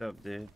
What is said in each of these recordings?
What's up, dude?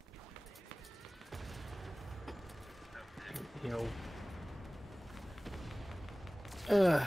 Yo. Ugh.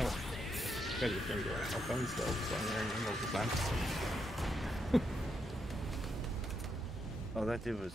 Oh, good you can do it. I'll phone still, so I'm hearing him over time. Oh, that dude was.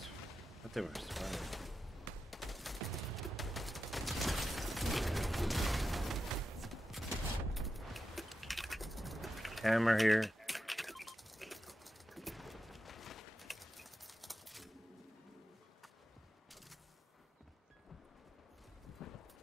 That dude was funny. Hammer here.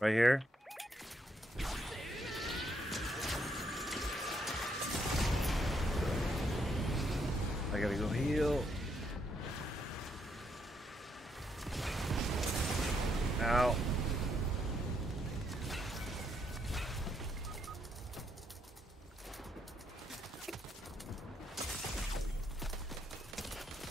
Right here. I gotta go heal. Ow.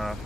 Ah.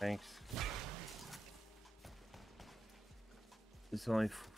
Thanks. Only. F-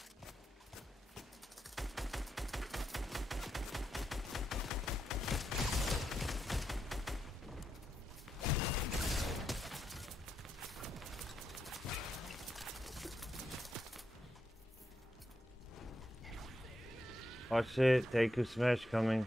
Watch it, Deku Smash coming.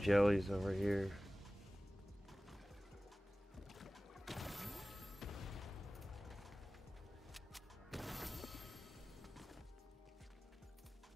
Jelly's over here.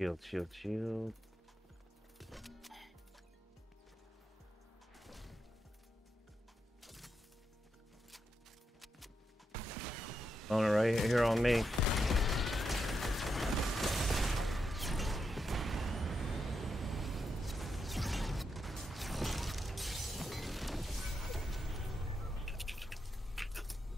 Shield, shield, shield. It right here on me.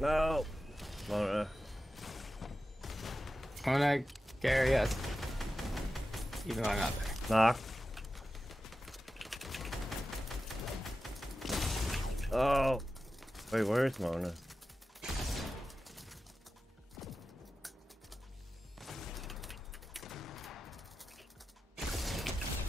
No. Mona. I'm gonna carry us. Even though I'm not there. Knock. Oh. Wait, where's Mona?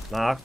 Knocked.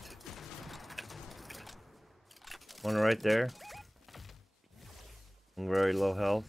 One right there. I'm very low health.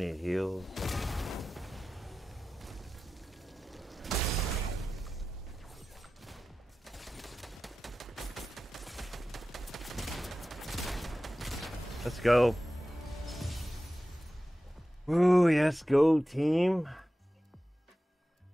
Need heals. Let's go. Ooh, yes, go team.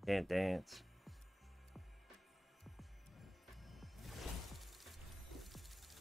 Can't dance.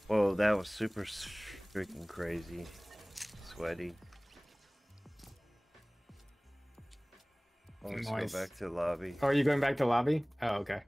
Whoa, that was super freaking crazy. Sweaty. Oh, let's Nice. go back to lobby. Oh, are you going back to lobby? Oh, okay.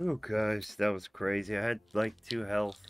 Oh gosh, that was crazy. I had like two health.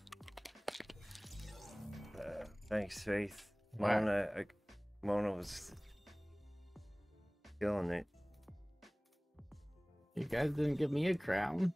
Uh, thanks, Faith. Wow. Mona, I, Mona was killing it. You guys didn't give me a crown.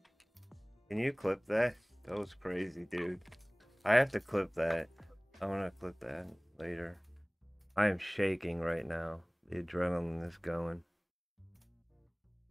Can you clip that? That was crazy, dude. I have to clip that. I want to clip that later. I am shaking right now. The adrenaline is going.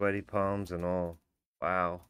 Sweaty palms and all. Wow.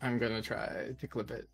I'm gonna try to clip it.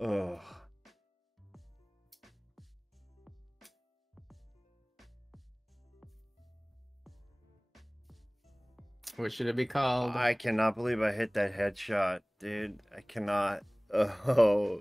Ugh. What should it be called? I cannot believe I hit that headshot, dude. I cannot. Oh.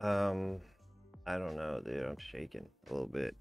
Um, I don't know, dude. I'm shaking a little bit.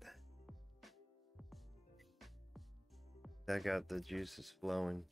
I got the juices flowing.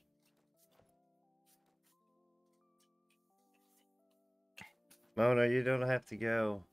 Mona, you don't have to go.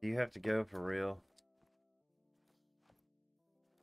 You have to go for real?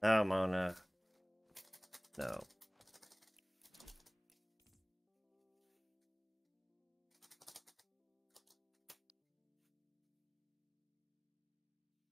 No, Mona. No.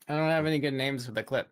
I don't have any good names for the clip.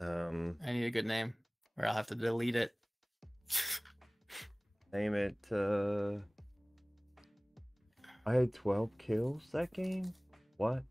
Um, I need a good name, or I'll have to delete it. name it, uh... I had 12 kills that game? What?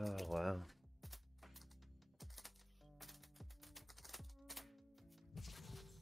Oh, wow.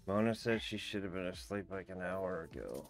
Mona said she should have been asleep like an hour ago.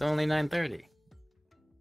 It's only 9:30.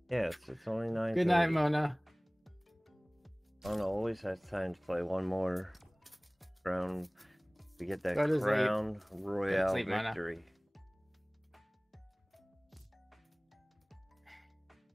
Yes, it's only 9 Good night, Mona. Mona always has time to play one more round We get that Go to sleep. crown royale sleep, victory.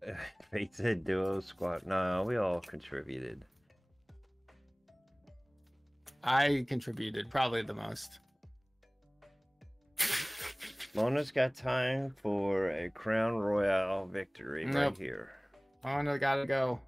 Fate said duo squad. No, we all contributed. I contributed probably the most. Mona's got time for a crown royale victory right here. Mona gotta go.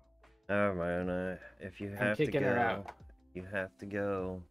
Oh, Mona, if you have to go, her out. you have to go.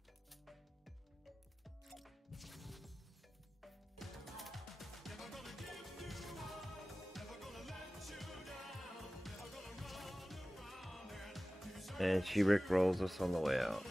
And she rickrolls us on the way out.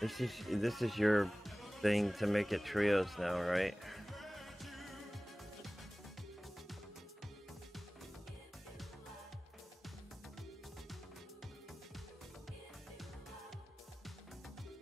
This is this is your thing to make it trios now, right?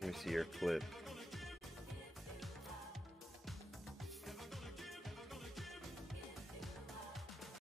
Let me see your clip.